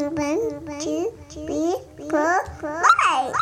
two, three, four, five.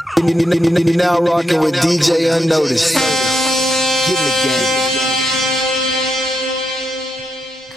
Now rocking with DJ Unnoticed. Get in the game.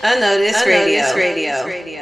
Unnoticed, Radio. Radio.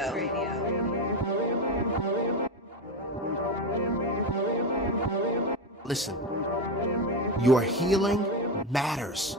Listen, your healing matters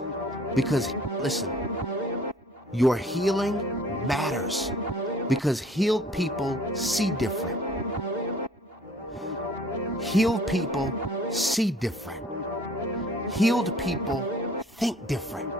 because, listen, your healing matters because healed people see different. Healed people see different. Healed people think different.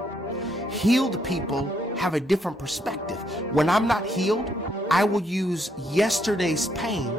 Healed people have a different perspective. When I'm not healed, I will use yesterday's pain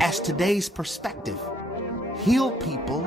as today's perspective. Healed people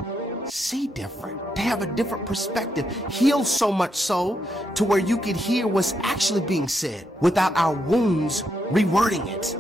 see different. to have a different perspective. heal so much so to where you could hear what's actually being said without our wounds rewording it.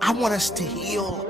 I want us to heal.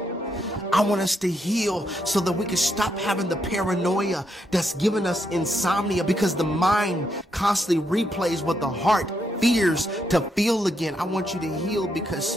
I want us to heal so that we can stop having the paranoia that's giving us insomnia because the mind constantly replays what the heart fears to feel again. I want you to heal because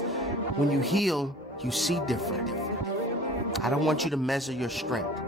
when you heal, you see different. I don't want you to measure your strength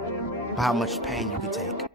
by how much pain you can take.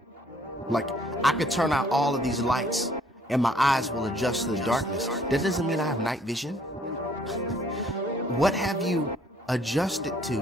Like, I could turn out all of these lights and my eyes will adjust to the darkness. That doesn't mean I have night vision. what have you adjusted to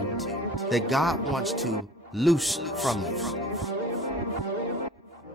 that God wants to loose from you?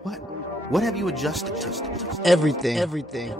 What? What have you adjusted to? Everything. Everything.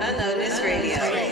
Unnoticed Radio.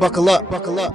Buckle up, buckle up.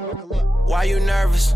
Why you nervous?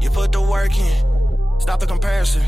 You put the work in. Stop the comparison.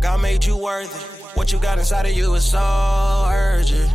God made you worthy. What you got inside of you is so urgent.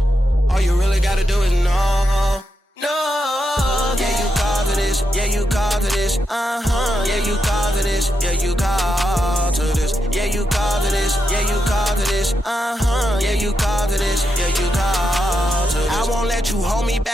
All you really gotta do is know. No. Yeah, you call to this. Yeah, you call to this. Uh huh. Yeah, you call to this. Yeah, you call to this. Yeah, you call to this. Yeah, you call to this. Uh huh. Yeah, you call to this. Yeah, you call to this. I won't let you hold me back.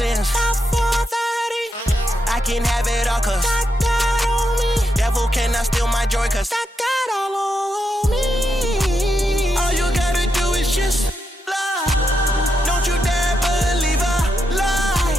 Working hard. Top 430. I can have it all cause. Got on me. Devil cannot steal my joy cause. Got all on me. All you gotta do is just lie. Don't you dare believe a lie.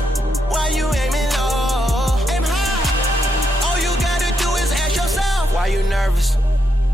Why you aiming low? Aim high. All you gotta do is ask yourself. Why you nervous?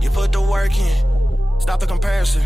You put the work in. Stop the comparison.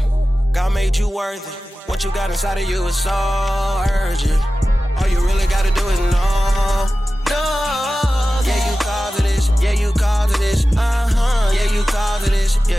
God made you worthy. What you got inside of you is so urgent.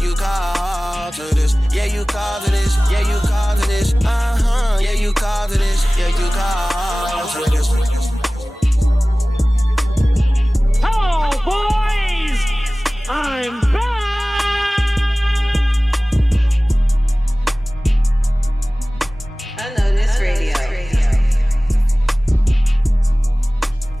You call to this. Yeah, you call to this. Yeah, you call to this. Uh huh. Yeah, you call to this. Yeah, you call to this.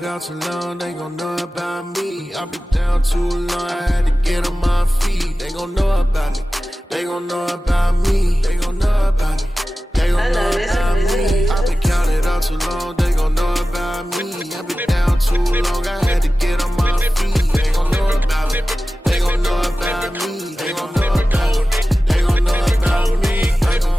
Counted out too long. They gon' know about me. I've been down too long. I had to get on my feet. They gon' know about me. They gon' know about me. They gon' know about me. They gon' know about me. I've been counted out too long. They gon' know about me. I've been down too long. I had to get on my feet. They gon' know about me. They gon' know about me. They gon' know about me. They gon' know about me. I've been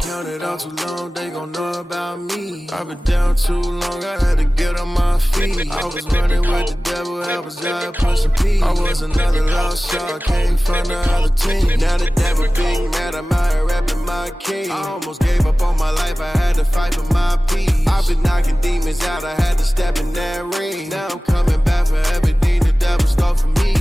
counted out too long. They gon' know about me. I've been down too long. I had to get on my feet. I was running with the devil. I was out pushing P. I was another lost child. Came from the other team. Now the devil big mad. I'm out here rapping my king. I almost gave up on my life. I had to fight for my peace. I've been knocking demons out. I had to step in that ring. Now I'm coming back for everything the devil stole from me.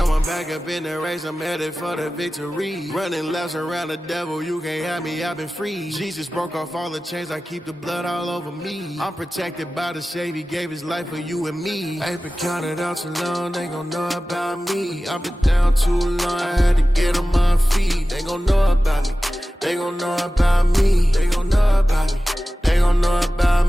Now I'm back up in the race. I'm headed for the victory. Running laps around the devil. You can't have me. I've been free. Jesus broke off all the chains. I keep the blood all over me. I'm protected by the shade. He gave his life for you and me. Ain't been counted out too long. They gon' know about me. I've been down too long. I had to get on my feet. They gon' know about me. They gon' know about me. They gon' know about me. They gon' know about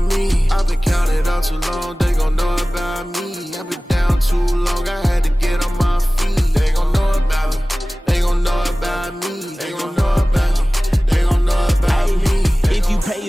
me. I've been counted out too long. They gon' know about me. I've been down too long. I had to get on my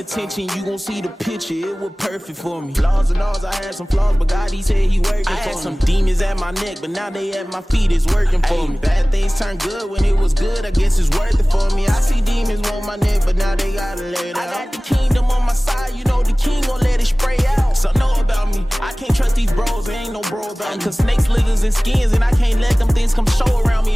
attention, you gon' see the picture, it was perfect for me. Flaws and alls, I had some flaws, but God, he said he working I had some demons at my neck, but now they at my feet, it's working for me. Bad things turn good when it was good, I guess it's worth it for me. I see demons want my neck, but now they gotta lay it out. I got the kingdom on my side, you know the king gon' let it spray out. So know about me, I can't trust these bros, there ain't no bro about me. Cause snakes, lizards, and skins, and I can't let them things come show around me,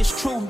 it's true.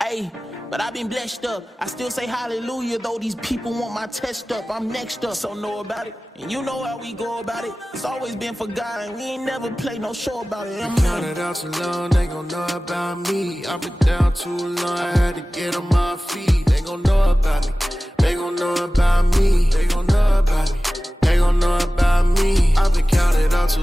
Hey, but I've been blessed up. I still say hallelujah, though these people want my test up. I'm next up, so know about it. And you know how we go about it. It's always been for God, and we ain't never play no show about it. I'm Counted out too long, they gon' know about me. I've been down too long, I had to get on my feet. They gon' know about me. They gon' know about me. They gon' know about me. They gon' know about me. I've been counted out too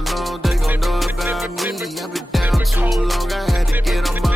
long, they gon' know about me. I've been down too long, I had to get on my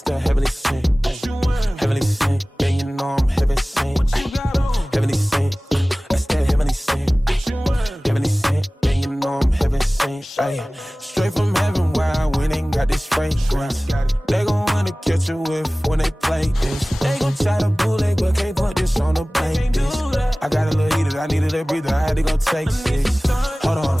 I breather, I had to go take six. Hold on.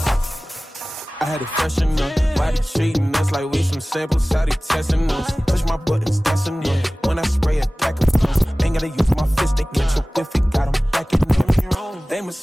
I had to freshen up. Why they treating us like we some samples? How they testing us? Push my buttons, that's enough.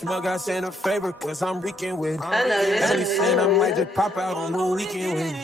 Smell God saying a favor, cause I'm reeking with. I know this Every is- sin, I might just pop out on the weekend with.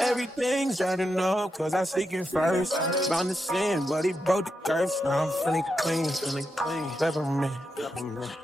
Everything's driving up, cause I seeking first. Bound to sin, but he broke the curse. Now I'm feeling clean, feeling clean. Peppermint,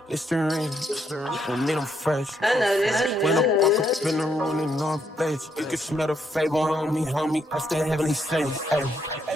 Listerine, don't need 'em fresh. I know this is When I walk up in the room, they know I'm blessed. You can smell the favor on me, homie. I stay heavenly saint. Hey.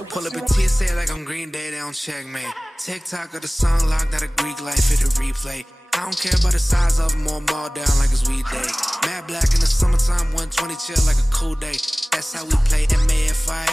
Pull up a TSA like I'm Green Day, they don't check me. TikTok of the song locked, not a Greek life, hit a replay. I don't care about the size of them or maul down like it's weed day. Mad black in the summertime, 120 chill like a cool day. That's how we play MAFI,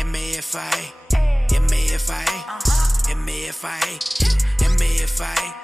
MAFI, MAFI, MAFI, MAFI,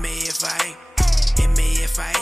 MAFI, MAFI,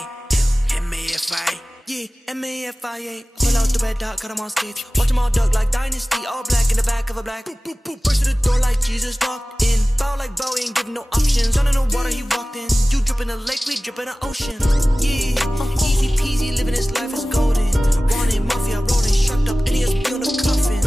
MAFI. Yeah, M-A-F-I-A. Pull out the red dot, cut 'em on stiff. Watch them all duck like Dynasty, all black in the back of a black. Boop, boop, boop. Burst through the door like Jesus walked in. Bow like Bowie, ain't giving no options. Down in the water, he walked in. You dripping in the lake, we dripping in the ocean. Yeah, easy peasy, living his life is golden. Wanted mafia, rolling, strapped up, NESB on the coffin.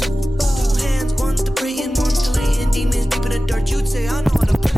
Two hands, one's to praying, one's to laying. Demons deep in the dirt, you'd say, I know how to plant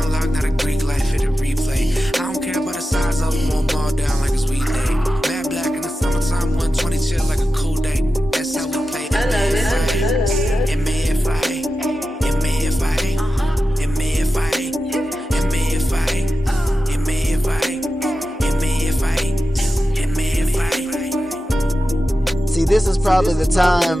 this is probably the time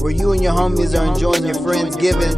where you and your homies are enjoying your friends giving.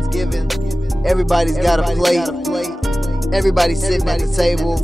Everybody's got a plate. Everybody's sitting at the table,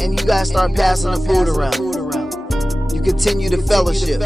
and you guys start passing the food around. You continue to fellowship.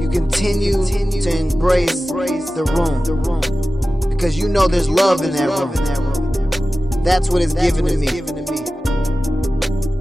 You continue to embrace the room because you know there's love in that room. That's what it's given to me.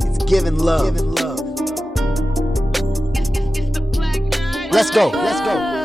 It's giving love. Let's go. Let's go.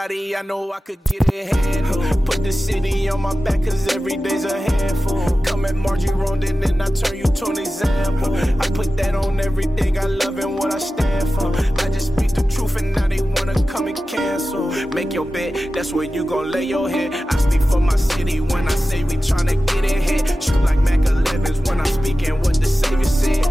Nobody, I know I could get handled. Put the city on my back, cause every day's a handful. Come at Margie Rondon, and then I turn you to an example. I put that on everything I love and what I stand for. I just speak the truth, and now they wanna come and cancel. Make your bed, that's where you gon' lay your head. I speak for my city when I say we tryna get ahead. Shoot like Mac 11s when I'm speaking what the Savior said.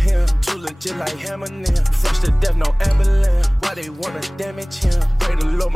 Him, too legit like hammer nail.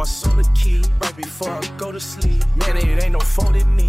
My the key right before I go to sleep. Man, it ain't no folded knee,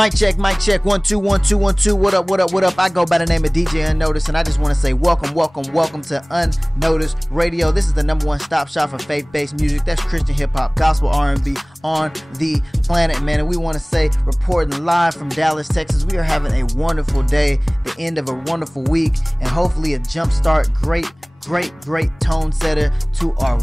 Mic check, mic check. One, two, one, two, one, two. What up, what up, what up? I go by the name of DJ Unnoticed, and I just want to say welcome, welcome, welcome to Unnoticed Radio. This is the number one stop shop for faith-based music. That's Christian hip hop, gospel R&B on the planet, man. And we want to say, reporting live from Dallas, Texas. We are having a wonderful day, the end of a wonderful week, and hopefully a jumpstart great great, great tone setter to our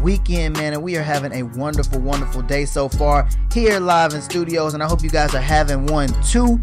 weekend, man. And we are having a wonderful, wonderful day so far here live in studios. And I hope you guys are having one too.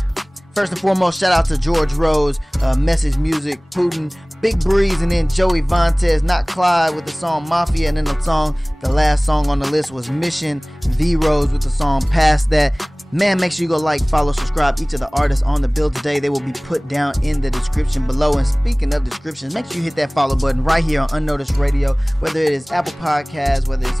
First and foremost, shout out to George Rose, uh, Message Music, Putin, Big Breeze, and then Joey Vantes, not Clyde with the song Mafia. And then the song, the last song on the list was Mission V Rose with the song Past That. Man, make sure you go like, follow, subscribe each of the artists on the bill today. They will be put down in the description below. And speaking of descriptions, make sure you hit that follow button right here on Unnoticed Radio, whether it is Apple Podcasts, whether it's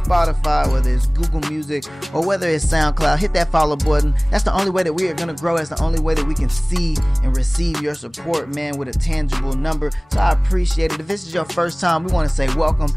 Spotify, whether it's Google Music, or whether it's SoundCloud. Hit that follow button. That's the only way that we are going to grow. That's the only way that we can see and receive your support, man, with a tangible number. So I appreciate it. If this is your first time, we want to say welcome.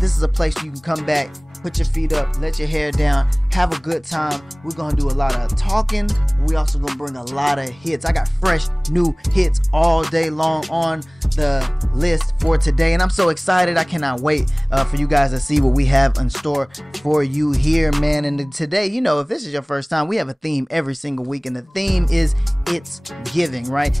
This is a place you can come back put your feet up, let your hair down, have a good time. We're gonna do a lot of talking. We also gonna bring a lot of hits. I got fresh new hits all day long on the list for today, and I'm so excited. I cannot wait uh, for you guys to see what we have in store for you here, man. And today, you know, if this is your first time, we have a theme every single week, and the theme is it's giving, right?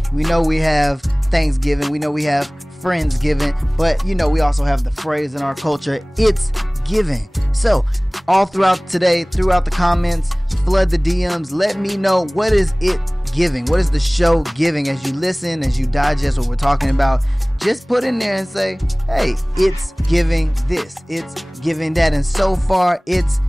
We know we have Thanksgiving, we know we have Friendsgiving, but you know, we also have the phrase in our culture, it's giving. So, all throughout today, throughout the comments, flood the DMs, let me know what is it giving? What is the show giving as you listen, as you digest what we're talking about? Just put in there and say, hey, it's giving this, it's giving that. And so far, it's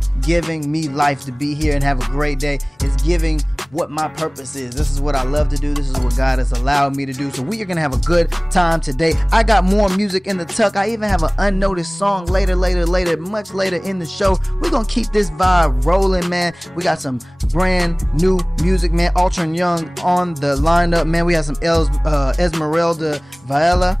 giving me life to be here and have a great day. It's giving what my purpose is. This is what I love to do. This is what God has allowed me to do. So we are gonna have a good time today. I got more music in the tuck. I even have an unnoticed song later, later, later, much later in the show. We're gonna keep this vibe rolling, man. We got some brand new music, man. Ultra Young on the lineup, man. We have some Els, uh, Esmeralda Viola,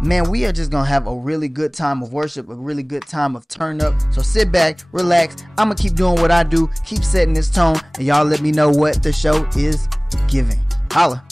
man. We are just gonna have a really good time of worship, a really good time of turn up. So sit back, relax. I'm gonna keep doing what I do, keep setting this tone, and y'all let me know what the show is giving. Holla.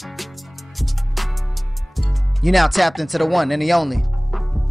You now tapped into the one and the only.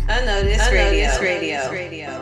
I know this I know radio. this radio.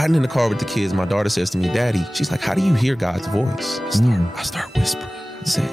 Riding in the car with the kids, my daughter says to me, Daddy, she's like, How do you hear God's voice? I start, mm. I start whispering. I said,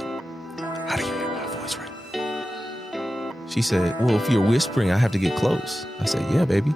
How do you hear my voice right now? She said, Well, if you're whispering, I have to get close. I said, Yeah, baby.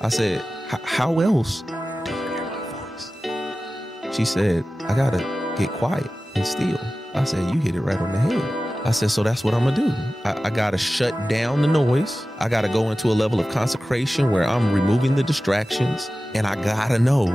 I said, How else do you hear my voice? She said, I gotta get quiet and still. I said, You hit it right on the head. I said, So that's what I'm gonna do. I, I gotta shut down the noise. I gotta go into a level of consecration where I'm removing the distractions. And I gotta know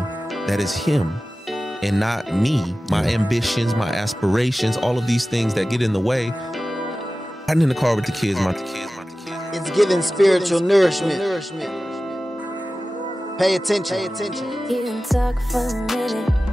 that it's Him and not me, my ambitions, my aspirations, all of these things that get in the way. I'm in the car with the kids, my kids. It's giving spiritual nourishment. Pay attention. Pay attention. You can talk for a minute.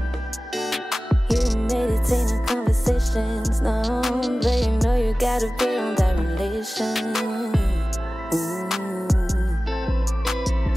Be on that relation. Ooh.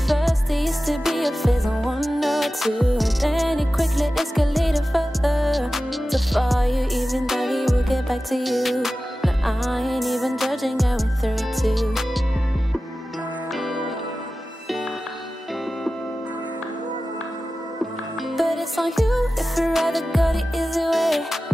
First, it used to be a phase on one or two. And then it quickly escalated further. So far, you even thought he would get back to you. Now, I ain't even judging, I went through it too. But it's on you if you'd rather go the easy way.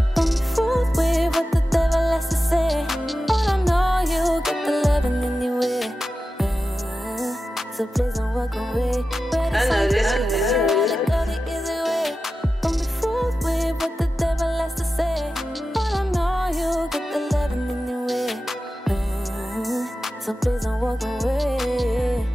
So please don't walk away.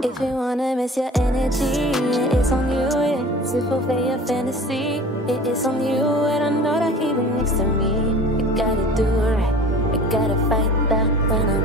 If you wanna miss your energy, yeah, it's on you. Yeah. To fulfill your fantasy, it is on you. And I know that he next to me. You gotta do it right. You gotta fight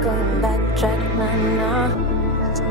back going back track. Nah, nah.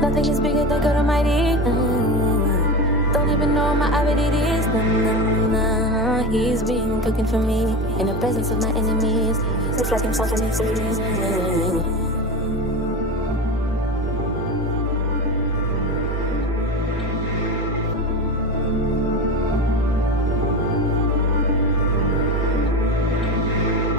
Nothing is bigger than God Almighty. Mm. Don't even know my abilities. Nah, nah, nah. He's been cooking for me in the presence of my enemies. Looks like him something me.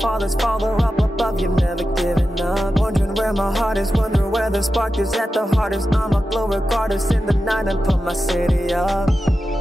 Farthest, farther up above you, never giving up. Wondering where my heart is, wondering where the spark is at the hardest. I'm a glow regardless in the night and put my city up,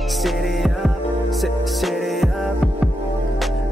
city up, ci- city up.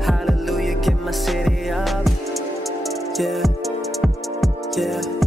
Hallelujah, get my city up, yeah, yeah.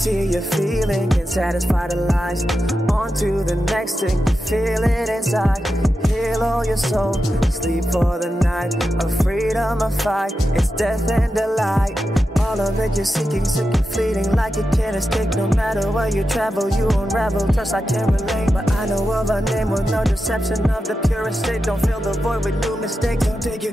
Empty your feeling, can satisfy the lies. On to the next thing, feel it inside. Heal all your soul, sleep for the night. A freedom, a fight, it's death and delight. All of it you're seeking, sick and fleeting, like you can't escape. No matter where you travel, you unravel. Trust I can relate, but I know of a name with no deception of the purest state. Don't fill the void with new mistakes. Don't dig your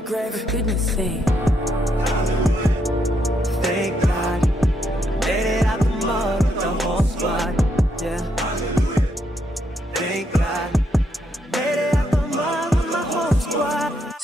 grave. For goodness sake.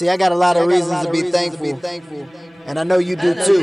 See, I got a lot of reasons to be thankful, and I know you do too.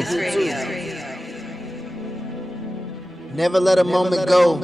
Never let a moment go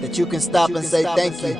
that you can stop and say thank you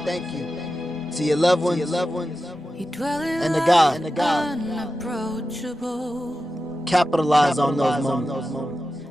to your loved ones your loved ones and the God. And to God. Unapproachable. Capitalize on those moments.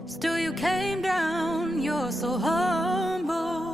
Still, you came down. You're so humble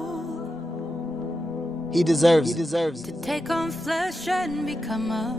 He deserves. He deserves to take on flesh and become a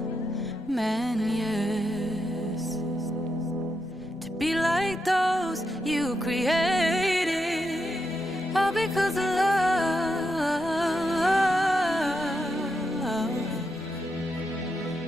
man. Yes, to be like those you created, all because of love.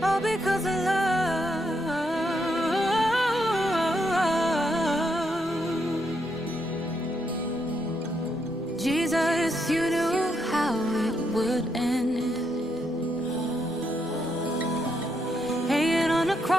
All because of love. Jesus, you knew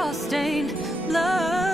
on a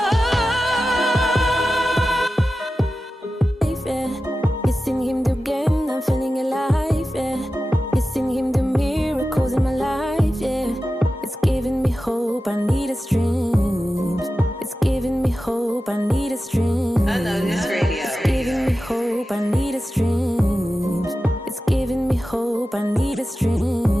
hope, I need a strength. It's giving me hope, I need a strength.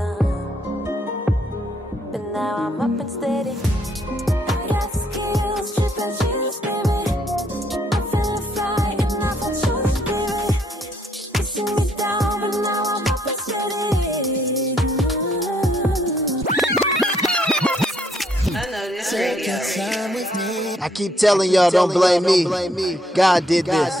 Telling y'all, don't blame me. God did this.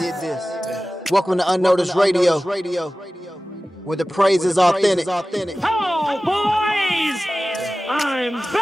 Welcome to Unnoticed Radio, where the praise is authentic. Oh, boys! I'm back!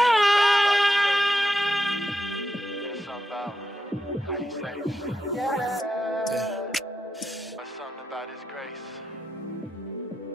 But something about his grace.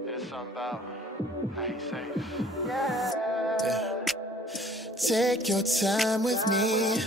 There's something about how he saves. Take your time with me.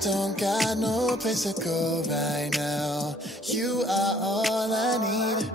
Don't got no place to go right now. You are all I need.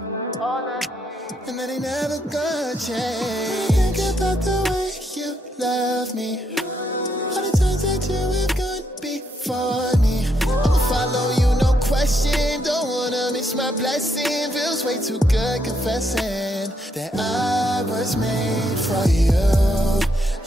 And that ain't never gonna change. I Think about the way you love me. All the times that you have gone before me. I'ma follow you, no question. Don't wanna miss my blessing. Feels way too good confessing that I was made for you.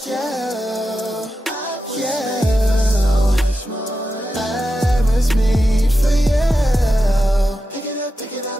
Yeah.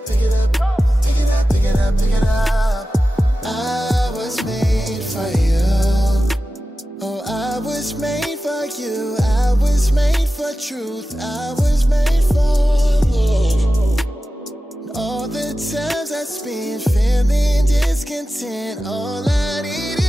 Pick it up, pick it up. Pick it up, pick it up. I was made for you. Oh, I was made for you. I was made for truth. I was made for. All the times I spent feeling discontent, all I need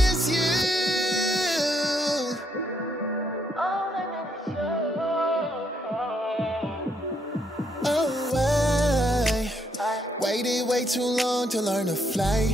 waited way too long to learn to fly.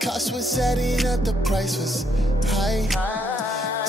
Cost was setting up, the price was high.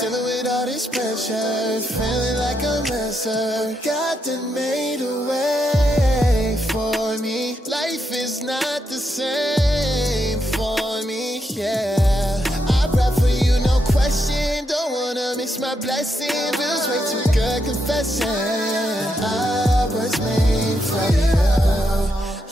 Dealing with all this pressure, feeling like a messer. God done made a way for me. Life is not the same for me, yeah. I brought for you, no question. Don't wanna miss my blessing. Feels way too good confessing. I was made for you,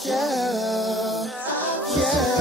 yeah, yeah.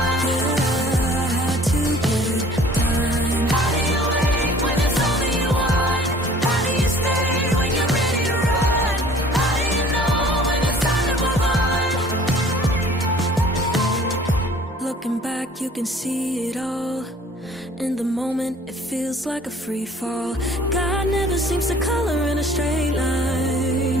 Feels like a free fall. God never seems to color in a straight line.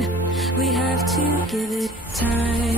We have to give it time.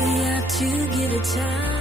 We have to give it time.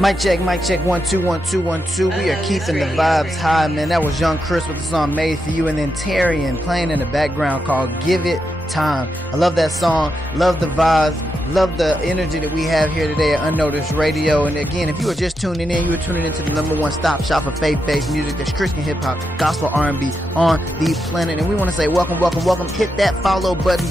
Mic check, mic check, one, two, one, two, one, two. We are keeping the vibes high, man. That was Young Chris with the song Made for You, and then Tarian playing in the background called Give It Time. I love that song, love the vibes, love the energy that we have here today at Unnoticed Radio. And again, if you were just tuning in, you were tuning into the number one stop shop for faith-based music, that's Christian hip hop, gospel R&B on the planet. And we want to say welcome, welcome, welcome. Hit that follow button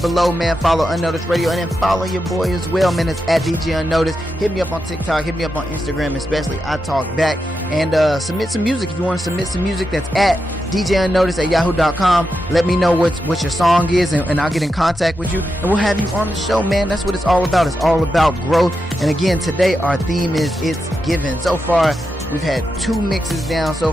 below, man. Follow Unnoticed Radio, and then follow your boy as well, man. It's at DJ Unnoticed. Hit me up on TikTok, hit me up on Instagram, especially I talk back, and uh, submit some music if you want to submit some music. That's at DJ Unnoticed at yahoo.com. Let me know what what your song is, and, and I'll get in contact with you, and we'll have you on the show, man. That's what it's all about. It's all about growth. And again, today our theme is it's given. So far, We've had two mixes down so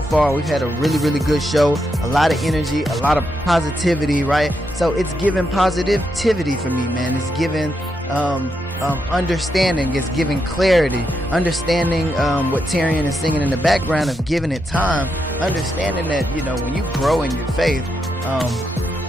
far. We've had a really, really good show. A lot of energy, a lot of positivity, right? So it's giving positivity for me, man. It's giving um, um, understanding. It's giving clarity. Understanding um, what Tyrion is singing in the background of giving it time. Understanding that, you know, when you grow in your faith, um,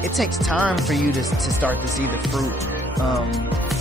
it takes time for you to, to start to see the fruit um,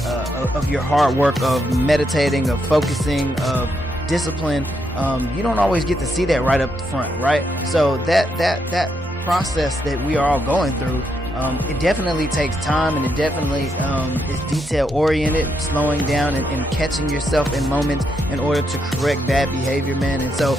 uh, of your hard work, of meditating, of focusing, of discipline. Um, you don't always get to see that right up front, right? So that that that process that we are all going through, um, it definitely takes time, and it definitely um, is detail oriented, slowing down and, and catching yourself in moments in order to correct bad behavior, man. And so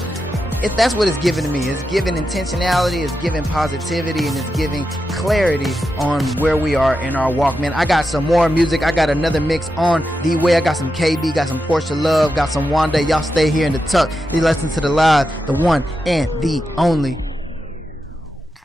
it, that's what it's given to me. It's giving intentionality, it's giving positivity, and it's giving clarity on where we are in our walk, man. I got some more music. I got another mix on the way. I got some KB, got some Portia Love, got some Wanda. Y'all stay here in the tuck. You listen to the live, the one and the only.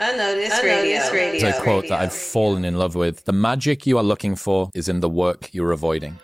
Unnoticed Radio. There's a quote that I've fallen in love with. The magic you are looking for is in the work you're avoiding.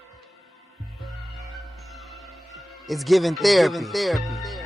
It's giving therapy. It's giving, therapy.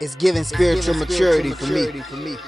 It's giving spiritual, it's giving maturity, for me.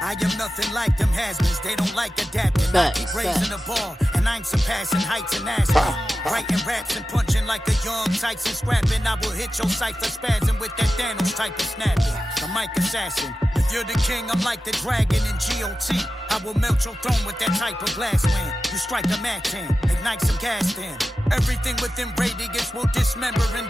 I am nothing like them has-beens. They don't like adapting. Facts, I keep raising the bar, and I'm surpassing heights and asking. Writing raps and punching like a young Tyson scrapping. I will hit your cipher spazzing with that Thanos type of snapping. The mic assassin. If you're the king, I'm like the dragon in GOT. I will melt your throne with that type of glass man. You strike a match in, ignite some gas then. Everything within radius will dismember and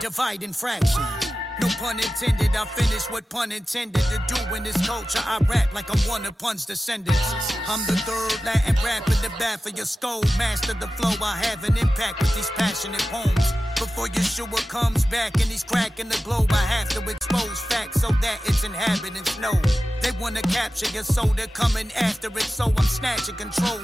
divide in fractions. No pun intended, I finish what pun intended to do in this culture. I rap like I'm one of pun's descendants. I'm the third Latin rap in the bath of your skull. Master the flow, I have an impact with these passionate poems. Before Yeshua comes back and he's cracking the globe, I have to expose facts so that its inhabitants know. They wanna capture your soul, they're coming after it, so I'm snatching control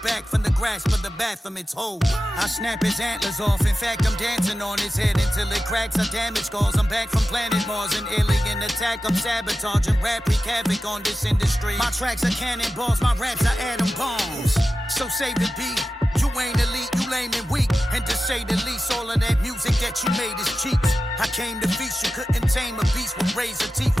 back from the grasp of the Baphomet's hold. I snap his antlers off, in fact, I'm dancing on his head until it cracks. I damage scars. I'm back from planet Mars, an alien attack. I'm sabotaging, rap, wreak havoc on this industry. My tracks are cannonballs, my raps are atom bombs. So save the beat. You ain't elite, you lame and weak. And say the least, all of that music that you made is cheap. I came to feast, you couldn't tame a beast with razor teeth.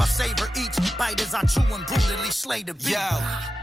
I savor each bite as I chew and brutally slay the beast. Yo,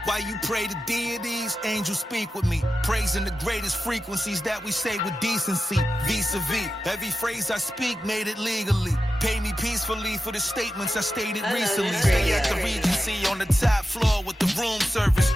while you pray to deities, angels speak with me. Praising the greatest frequencies that we say with decency. Vis a vis. Every phrase I speak made it legally. Pay me peacefully for the statements I stated recently. Stay at the Regency on the top floor with the room service.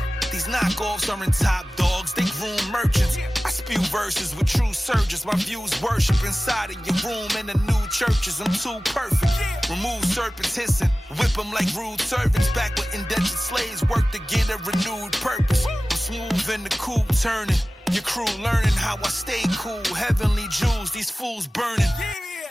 Knockoffs are in top dogs, they groom merchants. I spew verses with true surges. My views worship inside of your room in the new churches. I'm too perfect. Remove serpents hissing, whip them like rude servants. Back with indentured slaves work to get a renewed purpose. I'm smooth in the coupe turning. Your crew learning how I stay cool. Heavenly jewels, these fools burning.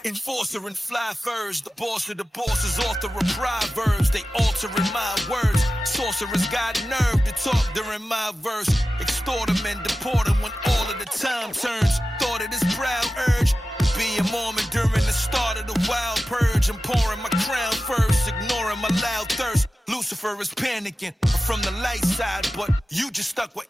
Enforcer and fly furs, the boss of the bosses, author of proverbs. They altering my words. Sorcerers got nerve to talk during my verse. Extort them and deport them when all of the time turns. Thought of this proud urge. Be a Mormon during the start of the wild purge. I'm pouring my crown first, ignoring my loud thirst. Lucifer is panicking I'm from the light side, but you just stuck with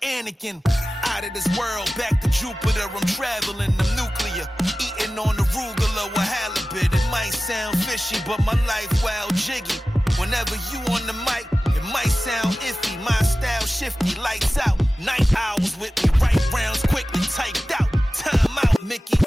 Anakin. Out of this world, back to Jupiter, I'm traveling. I'm nuclear, eating on the arugula with halibut. It might sound fishy, but my life wild jiggy. Whenever you on the mic, it might sound iffy. My style shifty, lights out. Night hours with me, right rounds quickly typed out. Time out, Mickey.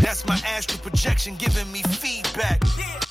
That's my astral projection giving me feedback.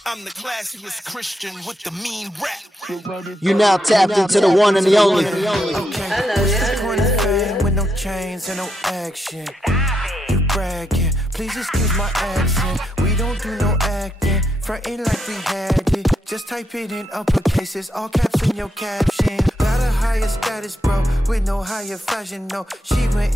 I'm the classiest Christian with the mean rap. You now tapped into the one and the only. What's the point of fame with no chains and no action? You bragging, please excuse my accent. We don't do no acting, frontin' like we had it. Just type it in uppercases, all caps in your caption. Got a higher status, bro, with no higher fashion, no. She went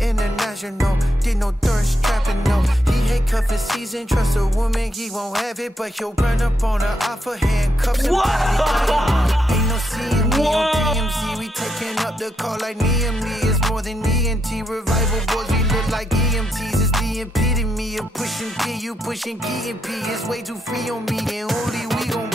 international, did no thirst trapping, no. He hate cuffing season, trust a woman, he won't have it, but he'll run up on her off her handcuffs and body Ain't no seeing me on DMZ, we taking up the call like Neem It's more than ENT revival boys, we look like EMTs. It's the epitome of pushing P, you pushing key and P. It's way too free on me, and holy we gon'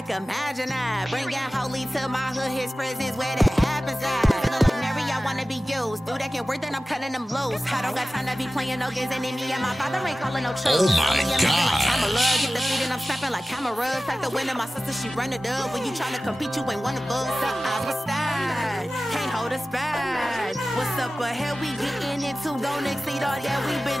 on that I bring out holy to my hood, his presence where that happens at. Feeling like Mary, I wanna be used. Do that can work, then I'm cutting them loose. I don't got time to be playing no games, and me and my father ain't calling no truth. Oh my Time of love, get the feed and I'm snapping like cameras. Like the winner, my sister, she run it up. When you tryna compete, you ain't one of us. So I was style, can't hold us back. What's up ahead? We getting into, don't exceed all that we been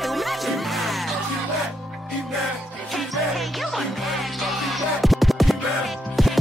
through. Imagine that. Hey, you Hey,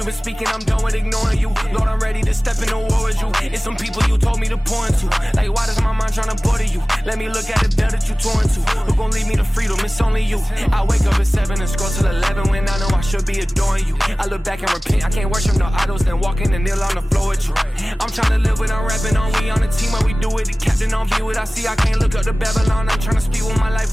You've been speaking, I'm done with ignoring you. Lord, I'm ready to step in the war with you. It's some people you told me to point to. Like, why does my mind tryna border you? Let me look at the bell that you tore into. Who gon' lead me to freedom? It's only you. I wake up at 7 and scroll till 11 when I know I should be adoring you. I look back and repent. I can't worship no idols, then walk in and kneel on the floor with you. I'm tryna live when I'm rapping on. We on the team where we do it. The captain on view it. I see I can't look up to Babylon. I'm tryna speak with my life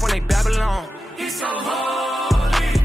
when they Babylon. He's so holy.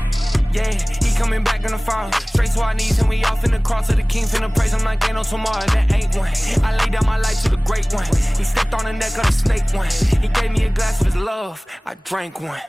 Yeah, coming back in the fall. Straight to our knees and we off in the cross of the king. Finna praise him like ain't no tomorrow. That ain't one. I laid down my life to the great one. He stepped on the neck of the snake one. He gave me a glass of his love. I drank one.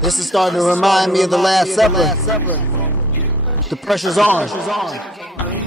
This is starting to remind me of the Last Supper. The pressure's on.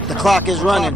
The clock is running.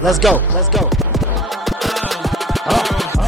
Let's go. Let's go.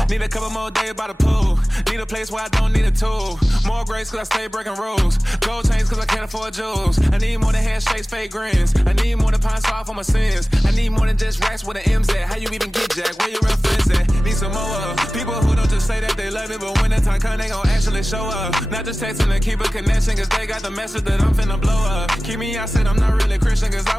Need a couple more days by the pool. Need a place where I don't need a tool. More grace cause I stay breaking rules. Gold chains cause I can't afford jewels. I need more than handshakes, fake grins. I need more than pine spot for my sins. I need more than just racks with an M's at. How you even get jack? Where your real friends at? Need some more of. People who don't just say that they love me, but when the time come, they gon' actually show up. Not just texting to keep a connection, cause they got the message that I'm finna blow up. Keep me out, said I'm not really Christian, cause I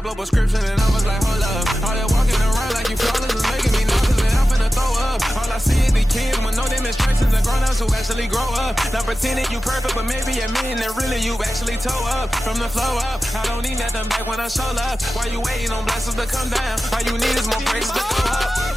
blow prescription and I was like, hold up. All that walking around like you flawless I see the kids with no demonstrations and grown ups who actually grow up. Not pretending you perfect, but maybe admitting that really you actually toe up. From the flow up, I don't need nothing back when I show up. Why you waiting on blessings to come down? All you need is more praises to go up.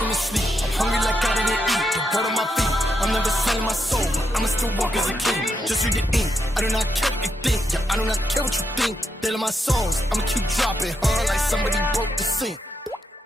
in the sleep. I'm hungry like I didn't eat. The bread on my feet. I'm never selling my soul. I'ma still walk as a king. Just read the ink. I do not care what you think. Yeah, I do not care what you think. Daily my songs. I'ma keep dropping. Huh? Like somebody broke the sink.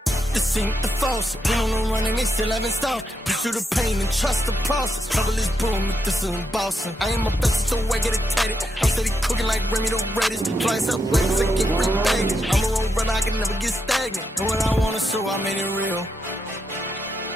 The sink, the false. Been on the run and they still haven't stopped. Pursue the pain and trust the process. Trouble is brewing this and bossing. I am a best so I get it tatted. I'm steady cooking like Remy the reddest. Flying up waves, I get free baggage. I'm a road runner, I can never get stagnant. And what I wanna, so I made it real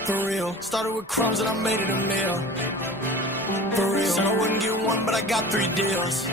for real. Started with crumbs and I made it a meal. For real. Said I wouldn't get one, but I got three deals.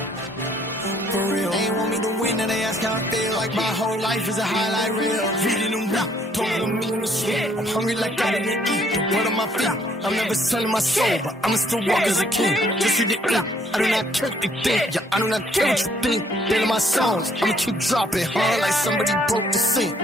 For real. They ain't want me to win and they ask how I feel. Like my whole life is a highlight reel. Reading them weak, talking to me in the street. I'm hungry like I didn't eat. The word on my feet. I'm never selling my soul, but I'ma still walk as a king. Just read the ink. I do not care what you think. Yeah, I do not care what you think. Daily my songs. I'ma keep dropping, huh? Like somebody broke the sink.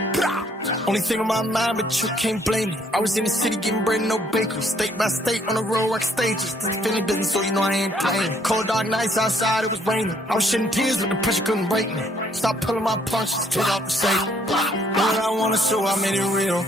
Only thing on my mind, but you can't blame me. I was in the city getting bread, no bakery. State by state on the road, rock stages. Philly business, so you know I ain't playing. Cold dark nights outside, it was raining. I was shedding tears, but the pressure couldn't break me. Stop pulling my punches, take off the safe. What I wanna show, I made it real.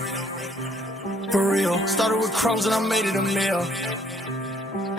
For real. Started with crumbs and I made it a meal.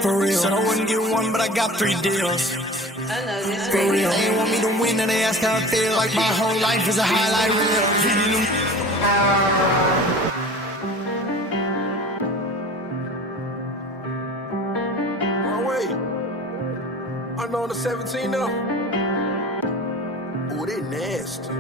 For real. Said I wouldn't get one, but I got three deals. For real. They want me to win and they ask how I feel. Like my whole life is a highlight reel. Oh, I on the 17 now. Ooh, they nasty.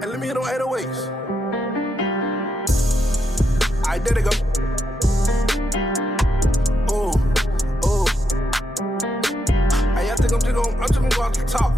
And let me hit on 808s. Alright, there they go. Oh, oh. I think I'm just gonna, I'm just gonna go out the top.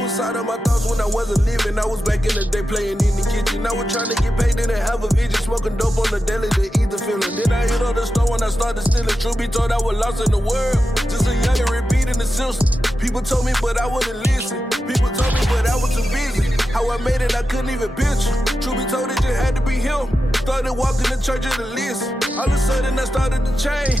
Suicide of my thoughts when I wasn't living. I was back in the day playing in the kitchen. I was trying to get paid, didn't have a vision. Smoking dope on the daily to eat the feeling. Then I hit on the store when I started stealing. Truth be told, I was lost in the world. Just a young repeating the system. People told me, but I wouldn't listen. People told me, but I was too busy. How I made it, I couldn't even picture. Truth be told, it just had to be him. Started walking the church in the list. All of a sudden, I started to change.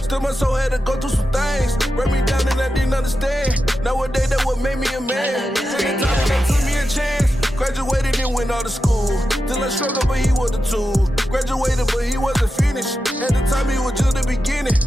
Still, my soul had to go through some things. Break me down and I didn't understand. Nowadays, that what made me a man. Second time, they took me a chance. Graduated and went out to school. Still, I struggled, but he was the tool. Graduated, but he wasn't finished. At the time, he was just the beginning.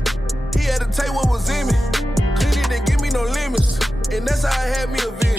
He had to take what was in me. Clean it and give me no limits. And that's how I had me a vision.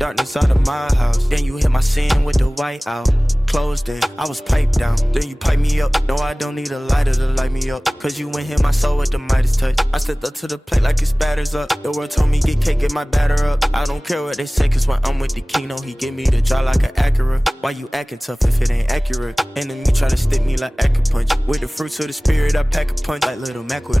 Darkness out of my house. Then you hit my sin with the white out. Closed it, I was piped down. Then you pipe me up. No, I don't need a lighter to light me up. Cause you went hit my soul with the Midas touch. I stepped up to the plate like it's batters up. The world told me get cake, get my batter up. I don't care what they say, cause when I'm with the Kino, he give me the draw like an Acura. Why you acting tough if it ain't accurate? Enemy try to stick me like Acupunch. With the fruits of the spirit, I pack a punch like little Mac with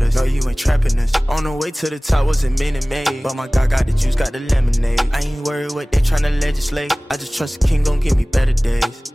us. No, you ain't trapping us. On the way to the top wasn't Minute Maid. But my God got the juice, got the lemonade. I ain't worried what they tryna legislate. I just trust the king gon' give me better days.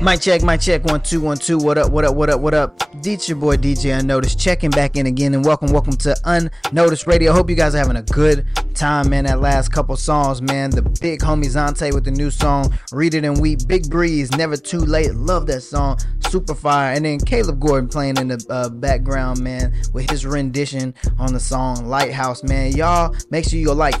Mic check, mic check, one, two, one, two. What up, what up, what up, what up? It's your boy DJ Unnoticed checking back in again and welcome, welcome to Unnoticed Radio. Hope you guys are having a good time, man. That last couple songs, man. The big homie Zante with the new song, Read It and Weep. Big Breeze, Never Too Late. Love that song. Super fire. And then Caleb Gordon playing in the uh, background, man, with his rendition on the song Lighthouse, man. Y'all, make sure you like,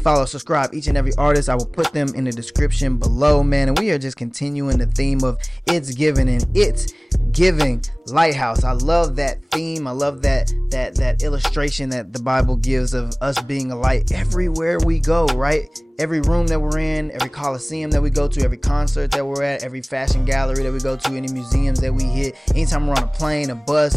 follow, subscribe each and every artist. I will put them in the description below, man. And we are just continuing the theme of It's Giving and It's Giving Lighthouse. I love that theme. I love that that that illustration that the Bible gives of us being a light everywhere we go, right? Every room that we're in, every coliseum that we go to, every concert that we're at, every fashion gallery that we go to, any museums that we hit, anytime we're on a plane, a bus,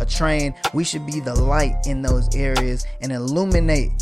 a train, we should be the light in those areas and illuminate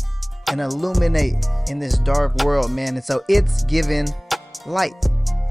and illuminate in this dark world, man. And so it's giving light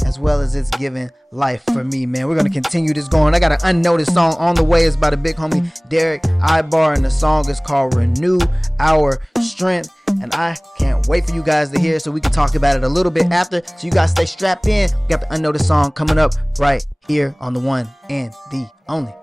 as well as it's giving life for me, man. We're gonna continue this going. I got an unnoticed song on the way. It's by the big homie Derek Ibar, and the song is called Renew Our Strength. And I can't wait for you guys to hear so we can talk about it a little bit after. So you guys stay strapped in. We got the unnoticed song coming up right here on the one and the only.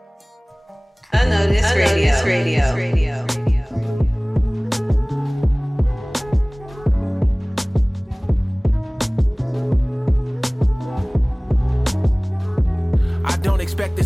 Unnoticed Radio. Radio. Radio.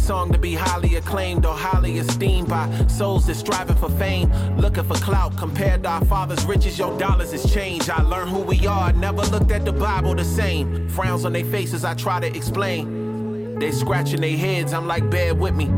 Song to be highly acclaimed or highly esteemed by souls that's striving for fame, looking for clout. Compared to our father's riches, your dollars is change. I learned who we are, never looked at the Bible the same. Frowns on their faces, I try to explain. They scratching their heads, I'm like, bear with me.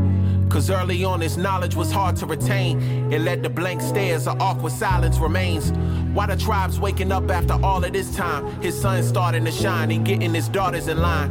Cause early on, this knowledge was hard to retain. It led to blank stares, or awkward silence remains. Why the tribe's waking up after all of this time? His son's starting to shine, he getting his daughters in line.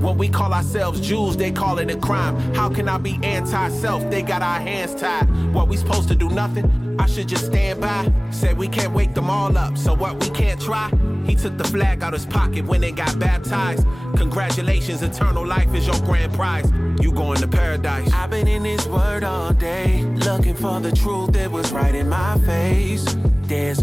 When we call ourselves Jews, they call it a crime. How can I be anti self? They got our hands tied. What we supposed to do nothing? I should just stand by. Said we can't wake them all up, so what we can't try? He took the flag out his pocket when they got baptized. Congratulations, eternal life is your grand prize. You going to paradise. I've been in this word all day, looking for the truth that was right in my face. There's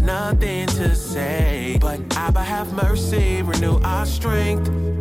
nothing to say, but Abba have mercy, renew our strength.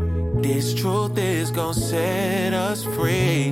This truth is gonna set us free.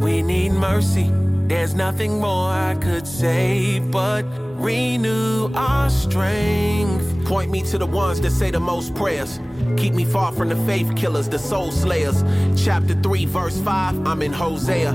We need mercy. There's nothing more I could say, but renew our strength. Point me to the ones that say the most prayers. Keep me far from the faith killers, the soul slayers. Chapter 3, verse 5, I'm in Hosea.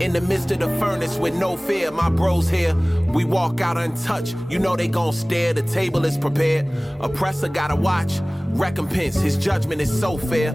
In the midst of the furnace with no fear, my bros here. We walk out untouched, you know they gon' stare. The table is prepared. Oppressor gotta watch. Recompense, his judgment is so fair.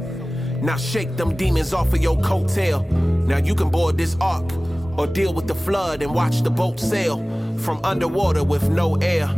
Now shake them demons off of your coattail. Now you can board this ark or deal with the flood and watch the boat sail from underwater with no air.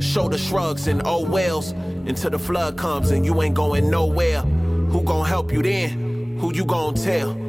Shoulder shrugs and oh wells until the flood comes and you ain't going nowhere. Who gon' help you then? Who you gon' tell?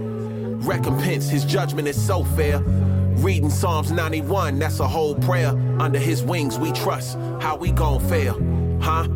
Recompense, his judgment is so fair. Reading Psalms 91, that's a whole prayer. Under his wings we trust. How we gon' fail? Huh?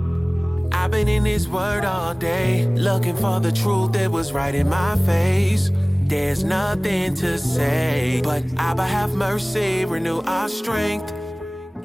I've been in this word all day, looking for the truth that was right in my face. There's nothing to say, but Abba have mercy, renew our strength.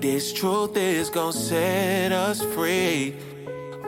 This truth is gonna set us free.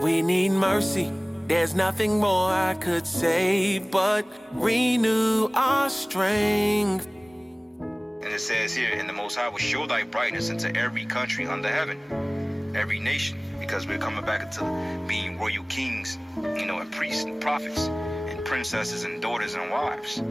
We need mercy. There's nothing more I could say, but renew our strength. And it says here, and the Most High will show thy brightness into every country under heaven, every nation, because we're coming back into being royal kings, you know, and priests and prophets, and princesses and daughters and wives.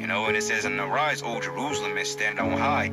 You know, and it says, And arise, O Jerusalem, and stand on high,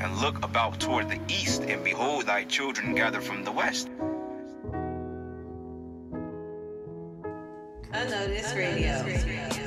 and look about toward the east, and behold thy children gather from the west. Unnoticed Radio.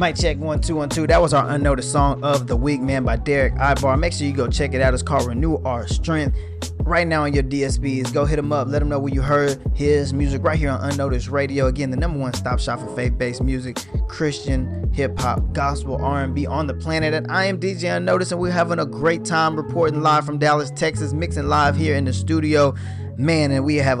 Mic check one two one two. That was our unnoticed song of the week, man, by Derek Ibar. Make sure you go check it out. It's called Renew Our Strength. Right now on your DSPs, go hit him up. Let him know where you heard his music right here on Unnoticed Radio. Again, the number one stop shop for faith-based music, Christian, hip hop, gospel, R&B on the planet. And I am DJ Unnoticed, and we're having a great time reporting live from Dallas, Texas, mixing live here in the studio. Man, and we have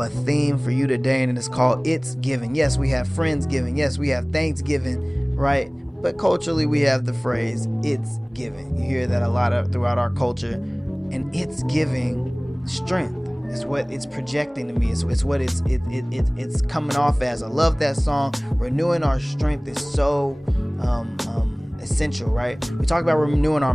a theme for you today, and it's called It's Giving. Yes, we have Friends Giving. Yes, we have Thanksgiving, right? But culturally, we have the phrase "It's giving." You hear that a lot of throughout our culture, and it's giving strength. It's what it's projecting to me. It's, it's what it's it, it, it it's coming off as. I love that song. Renewing our strength is so um, um, essential, right? We talk about renewing our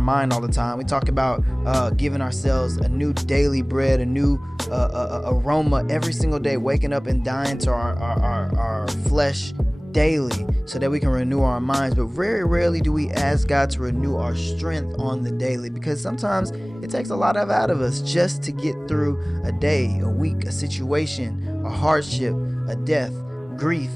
mind all the time. We talk about uh, giving ourselves a new daily bread, a new uh, uh, aroma every single day, waking up and dying to our, our, our, our flesh daily so that we can renew our minds. But very rarely do we ask God to renew our strength on the daily because sometimes it takes a lot of out of us just to get through a day, a week, a situation, a hardship, a death, grief,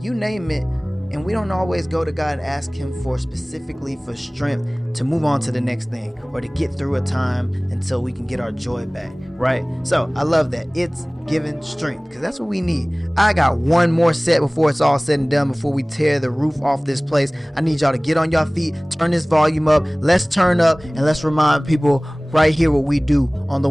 you name it. And we don't always go to God and ask Him for specifically for strength to move on to the next thing or to get through a time until we can get our joy back, right? So I love that. It's giving strength because that's what we need. I got one more set before it's all said and done, before we tear the roof off this place. I need y'all to get on your feet, turn this volume up. Let's turn up and let's remind people right here what we do on the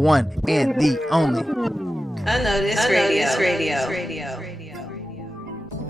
one and the only. Unnoticed Radio. Radio. Radio.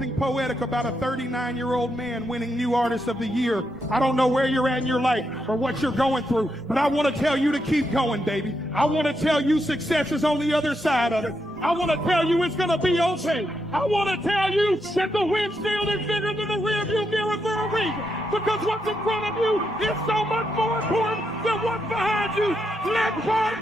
Something poetic about a 39 year old man winning New Artist of the Year. I don't know where you're at in your life or what you're going through, but I want to tell you to keep going, baby. I want to tell you success is on the other side of it. I want to tell you it's going to be okay. I want to tell you that the windshield is bigger than the rearview mirror for a reason. Because what's in front of you is so much more important than what's behind you. Let's work.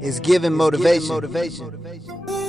It's giving motivation.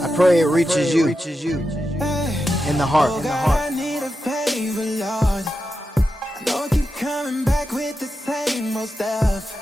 I pray it reaches you. Reaches you in the heart. In the heart. I need a favor, Lord. I know I keep coming back with the same old stuff.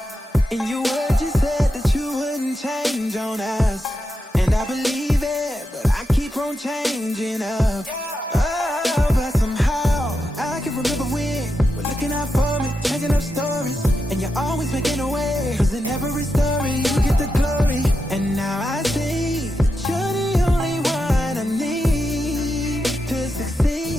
In your word, you said that you wouldn't change on us. And I believe it, but I keep on changing up. Oh, but somehow I can remember when we're looking out for me, changing up stories. And you're always making a way. Cause in every story, you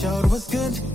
showed was good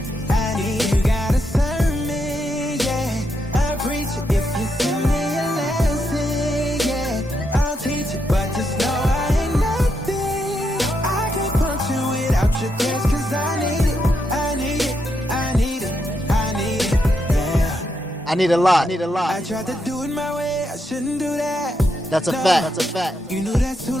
need a lot. I need a lot. I tried to do it my way. I shouldn't do that. That's a No. fact. That's a fact. You know that sooner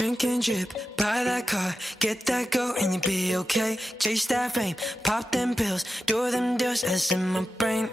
Drink and drip, buy that car, get that go, and you'll be okay. Chase that fame, pop them pills, do them deals that's in my brain.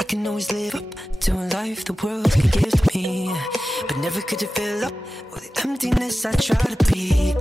I can always live up to a life the world can give me, but never could you fill up all the emptiness I try to be.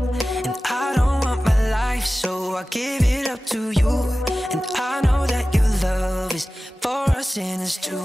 And I don't want my life, so I give it up to you. And I know that your love is for us sinners too.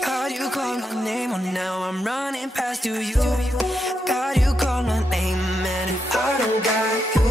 God, you call my name, oh now I'm running past you. You, God, you call my name, and if I don't got you,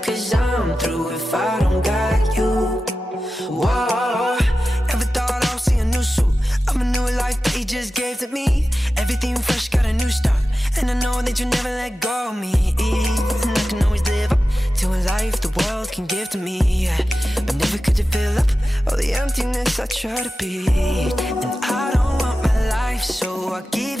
try to be. And I don't want my life, so I give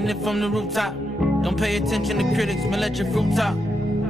Screaming it from the rooftop. Don't pay attention to critics, man, let your fruit top.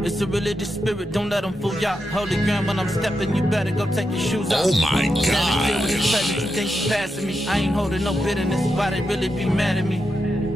It's a religious spirit, don't let them fool y'all. Holy ground when I'm stepping, you better go take your shoes off. Oh my Standing still with gosh. the presence, you think you passing me. I ain't holding no bitterness, why they really be mad at me?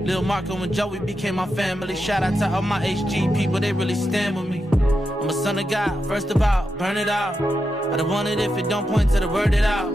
Lil Marco and Joey became my family. Shout out to all my HG people, they really stand with me. I'm a son of God, first of all, burn it out. I don't want it if it don't point to the word it out.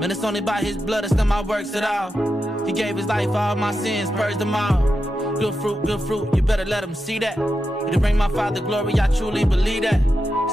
Man, it's only by his blood, it's not my works at all. He gave his life, all my sins, purged them all. Good fruit, good fruit, you better let him see that. It'll bring my father glory, I truly believe that.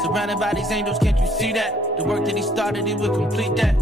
Surrounded by these angels, can't you see that? The work that he started, he will complete that.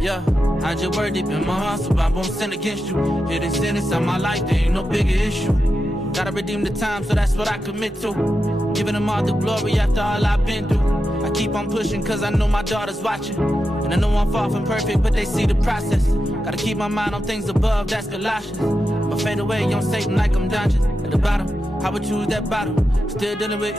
Yeah, hide your word deep in my heart so I won't sin against you. Hidden sin inside my life, there ain't no bigger issue. Gotta redeem the time, so that's what I commit to. Giving them all the glory after all I've been through. I keep on pushing cause I know my daughter's watching. And I know I'm far from perfect, but they see the process. Gotta keep my mind on things above, that's Colossians. But fade away on Satan like I'm dodging. At the bottom, I would choose that bottom. Still dealing with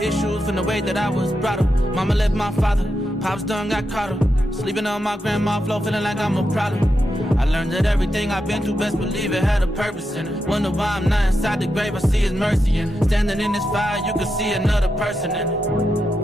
issues from the way that I was brought up. Mama left my father, pops done got caught up. Sleeping on my grandma floor, feeling like I'm a problem. I learned that everything I've been through, best believe it had a purpose in it. Wonder why I'm not inside the grave, I see his mercy in it. Standing in this fire, you can see another person in it.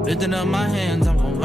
Lifting up my hands, I'm gonna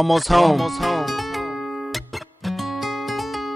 We're almost home.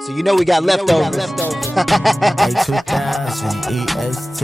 So you know we got leftovers. A2000 EST.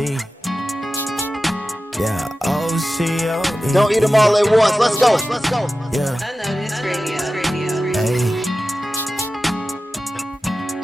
Yeah, OCO. Don't eat them all at once. Let's go. Let's go. Yeah. Unnoticed radio. radio. Hey.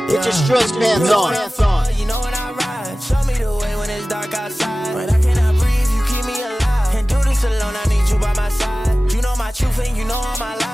Get your stretch pants on. You know when I ride, show me the way when it's dark outside. When I cannot breathe, you keep me alive. Can't do this alone, I need you by my side. You know my truth and you know all my lies.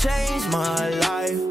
Before I even change my life.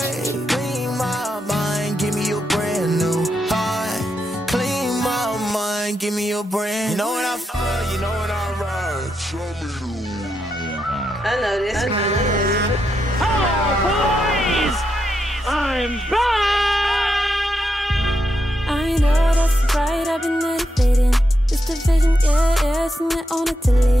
Seen it on the telly.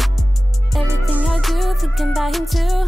Everything I do, thinking about him too.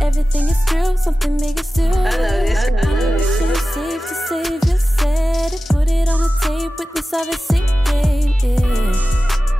Everything is true, something big is due. I know unnoticed. so safe to save you said it. Put it on the tape, witness of a sick game, yeah.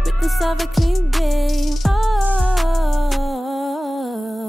Witness of a clean game, oh.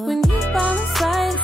When you by my side,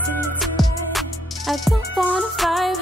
I don't wanna fight.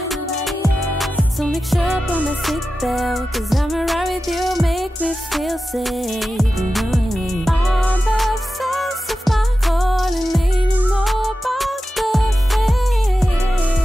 So make sure I put my seatbelt Cause I'ma ride with you, make me feel safe Mhm. I'm obsessed with my calling Ain't more about the fame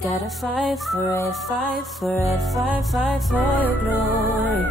Gotta fight for it, fight for it, fight, fight for your glory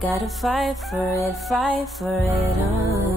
Gotta fight for it, fight for it, oh.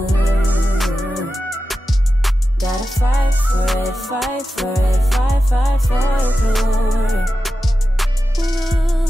For it, fight for it, fight, fight for your glory. Ooh.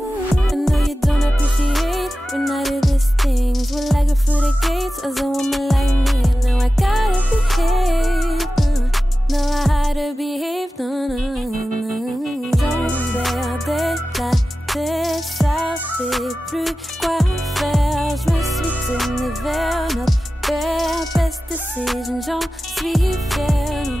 I know you don't appreciate when I do these things. We like through the gates as a woman like me. Now I gotta behave. uh, Know how to behave. No, no, no. J'en perdais la tête, ça fait plus quoi faire. Je me suis tournée vers notre père. Best decision, j'en suis fière.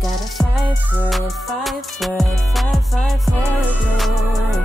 Gotta fight for it, fight for it, fight, fight for your glory.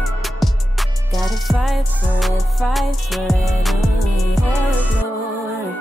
Gotta fight for it, fight for it, oh, for your glory.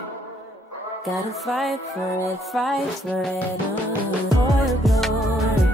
Gotta fight for it, fight for it, oh, for your glory.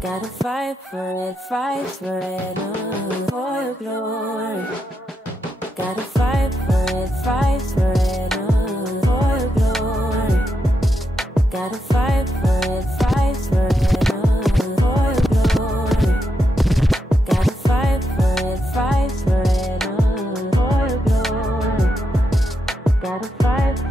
Gotta fight for it, fight for it, oh, for your glory. Gotta fight for it, fight for it,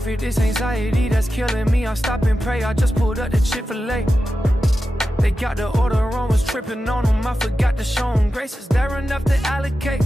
perfect. This anxiety that's killing me. I stop and pray. I just pulled up the Chick Fil A. They got the order wrong. Was tripping on them. I forgot to show them grace. Is there enough to allocate?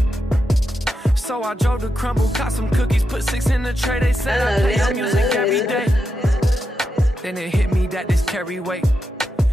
So I drove to Crumbl, caught some cookies, put six in the tray. They said I play your music every day. Then it hit me that this carry weight.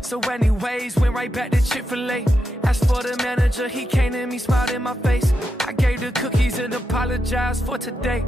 So, anyways, went right back to Chick fil A. Asked for the manager, he came to me, smiled in my face. I gave the cookies and apologized for today.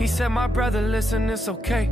He said, My brother, listen, it's okay.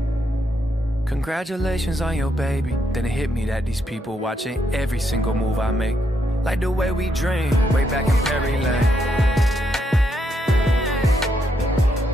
Congratulations on your baby. Then it hit me that these people watching every single move I make. Like the way we dream, way back in Perry Lane.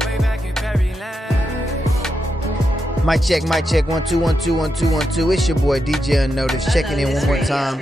Way back in Perry Lane. Mic check, mic check, one two one two one two one two. It's your boy DJ Unnoticed checking in one more time.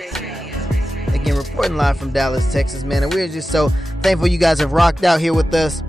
Again, reporting live from Dallas, Texas, man. And we're just so thankful you guys have rocked out here with us.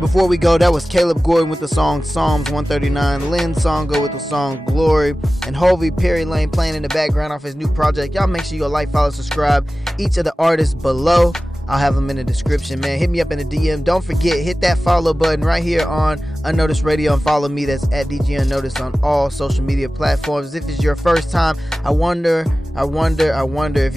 Before we go, that was Caleb Gordon with the song Psalms 139, Lynn Songo with the song Glory, and Hovey Perry Lane playing in the background off his new project. Y'all make sure you like, follow, subscribe. Each of the artists below. I'll have them in the description, man. Hit me up in the DM. Don't forget, hit that follow button right here on Unnoticed Radio and follow me. That's at DJ Unnoticed on all social media platforms. If it's your first time, I wonder, I wonder, I wonder if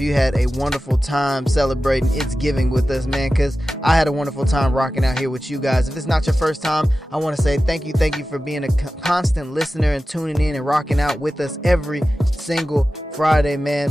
you had a wonderful time celebrating It's Giving with us, man, because I had a wonderful time rocking out here with you guys. If it's not your first time, I want to say thank you, thank you for being a constant listener and tuning in and rocking out with us every single Friday, man.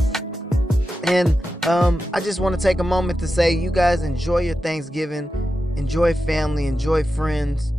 And um, I just want to take a moment to say, you guys enjoy your Thanksgiving, enjoy family, enjoy friends,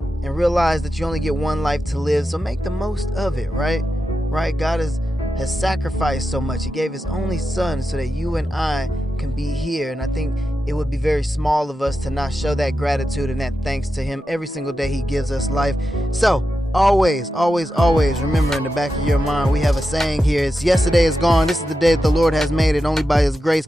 and realize that you only get one life to live. So make the most of it, right? Right? God has has sacrificed so much. He gave His only Son so that you and I can be here. And I think it would be very small of us to not show that gratitude and that thanks to Him every single day He gives us life. So always, always, always remember in the back of your mind, we have a saying here. It's yesterday is gone. This is the day that the Lord has made. It only by His grace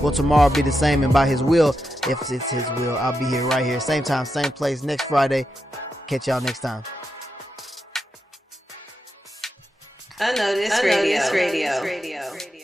will tomorrow be the same. And by His will, if it's His will, I'll be here right here. Same time, same place next Friday. Catch y'all next time. Unnoticed, Unnoticed radio. radio. radio.